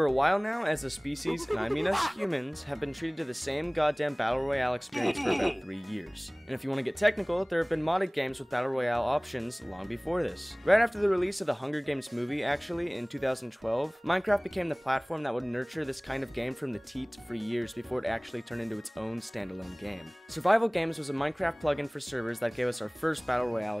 For a while now, as a species, and I mean us humans, have been treated to the same goddamn Battle Royale experience for about 3 years. And if you want to get technical, there have been modded games with Battle Royale options long before this. Right after the release of the Hunger Games movie, actually, in 2012, Minecraft became the platform that would nurture this kind of game from the teat for years before it actually turned into its own standalone game. Survival Games was a Minecraft plugin for servers that gave us our first Battle Royale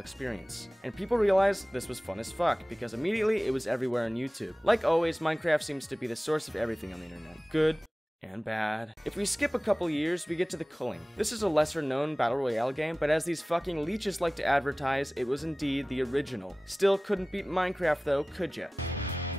experience. And people realized this was fun as fuck, because immediately it was everywhere on YouTube. Like always, Minecraft seems to be the source of everything on the internet. Good, and bad. If we skip a couple years, we get to the Culling. This is a lesser known battle royale game, but as these fucking leeches like to advertise, it was indeed the original. Still couldn't beat Minecraft though, could ya?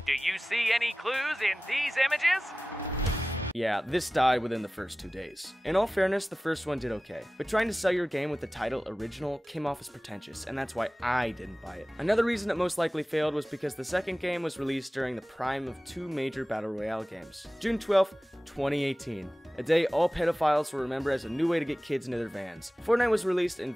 Do you see any clues in these images? Yeah, this died within the first two days. In all fairness, the first one did okay, but trying to sell your game with the title original came off as pretentious, and that's why I didn't buy it. Another reason it most likely failed was because the second game was released during the prime of two major Battle Royale games. June 12th, 2018. A day all pedophiles will remember as a new way to get kids into their vans. Fortnite was released and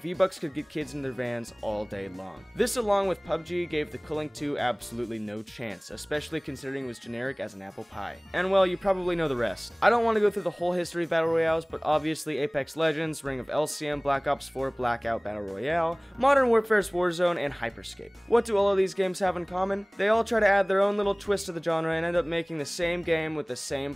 V-Bucks could get kids into their vans all day long. This along with PUBG gave the Culling 2 absolutely no chance, especially considering it was generic as an apple pie. And well, you probably know the rest. I don't want to go through the whole history of Battle Royales, but obviously Apex Legends, Ring of Elysium, Black Ops 4, Blackout Battle Royale, Modern Warfare's Warzone, and Hyperscape. What do all of these games have in common? They all try to add their own little twist to the genre and end up making the same game with the same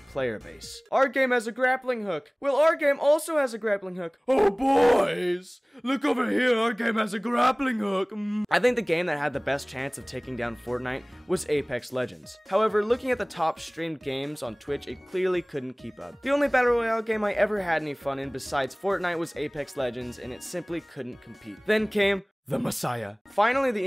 player base. Our game has a grappling hook. Well, our game also has a grappling hook. Oh, boys! Look over here, our game has a grappling hook. Mm. I think the game that had the best chance of taking down Fortnite was Apex Legends. However, looking at the top streamed games on Twitch, it clearly couldn't keep up. The only Battle Royale game I ever had any fun in besides Fortnite was Apex Legends, and it simply couldn't compete. Then came the Messiah. Finally, the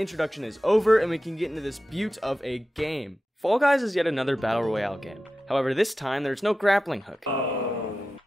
introduction is over, and we can get into this beaut of a game. Fall Guys is yet another Battle Royale game. However, this time there's no grappling hook.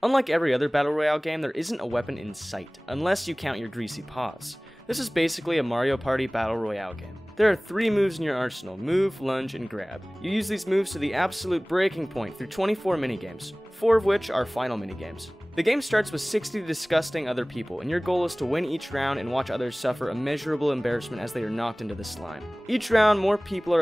Unlike every other Battle Royale game, there isn't a weapon in sight, unless you count your greasy paws. This is basically a Mario Party Battle Royale game. There are three moves in your arsenal, move, lunge, and grab. You use these moves to the absolute breaking point through 24 minigames, four of which are final minigames. The game starts with 60 disgusting other people, and your goal is to win each round and watch others suffer immeasurable embarrassment as they are knocked into the slime. Each round, more people are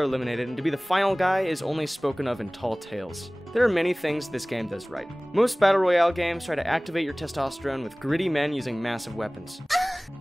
eliminated, and to be the final guy is only spoken of in tall tales. There are many things this game does right. Most Battle Royale games try to activate your testosterone with gritty men using massive weapons.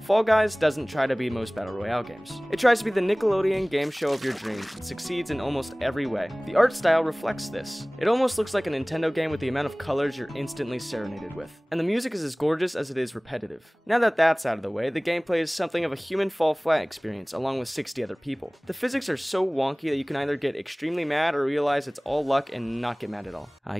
Fall Guys doesn't try to be most Battle Royale games. It tries to be the Nickelodeon game show of your dreams and succeeds in almost every way. The art style reflects this. It almost looks like a Nintendo game with the amount of colors you're instantly serenaded with. And the music is as gorgeous as it is repetitive. Now that that's out of the way, the gameplay is something of a human fall flat experience along with 60 other people. The physics are so wonky that you can either get extremely mad or realize it's all luck and not get mad at all. I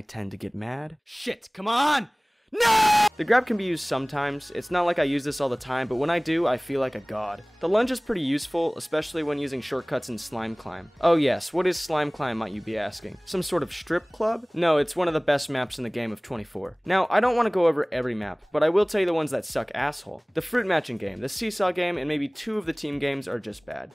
tend to get mad. Shit, come on! No! The grab can be used sometimes. It's not like I use this all the time, but when I do, I feel like a god. The lunge is pretty useful, especially when using shortcuts in Slime Climb. Oh yes, what is Slime Climb might you be asking? Some sort of strip club? No, it's one of the best maps in the game of 24. Now, I don't want to go over every map, but I will tell you the ones that suck asshole. The fruit matching game, the seesaw game, and maybe two of the team games are just bad.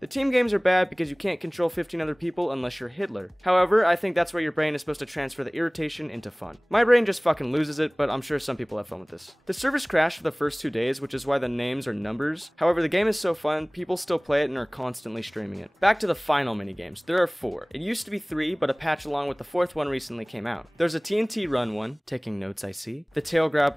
The team games are bad because you can't control 15 other people unless you're Hitler. However, I think that's where your brain is supposed to transfer the irritation into fun. My brain just fucking loses it, but I'm sure some people have fun with this. The servers crashed for the first two days, which is why the names are numbers. However, the game is so fun, people still play it and are constantly streaming it. Back to the final minigames. There are four. It used to be three, but a patch along with the fourth one recently came out. There's a TNT run one, taking notes I see, the tail grab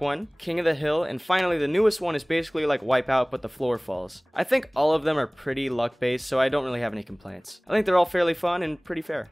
one, King of the Hill, and finally the newest one is basically like Wipeout, but the floor falls. I think all of them are pretty luck-based, so I don't really have any complaints. I think they're all fairly fun and pretty fair.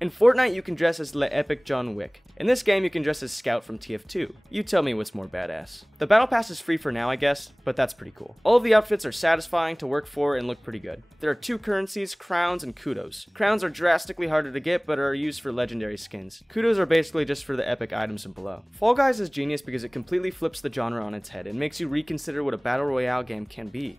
In Fortnite, you can dress as Le Epic John Wick. In this game, you can dress as Scout from TF2. You tell me what's more badass. The Battle Pass is free for now, I guess, but that's pretty cool. All of the outfits are satisfying to work for and look pretty good. There are two currencies, crowns and kudos. Crowns are drastically harder to get, but are used for legendary skins. Kudos are basically just for the epic items and below. Fall Guys is genius because it completely flips the genre on its head and makes you reconsider what a battle royale game can be.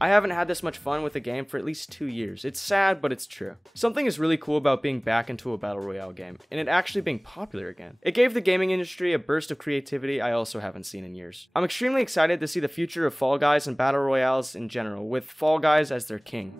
I haven't had this much fun with a game for at least two years. It's sad, but it's true. Something is really cool about being back into a battle royale game, and it actually being popular again. It gave the gaming industry a burst of creativity I also haven't seen in years. I'm extremely excited to see the future of Fall Guys and battle royales in general, with Fall Guys as their king.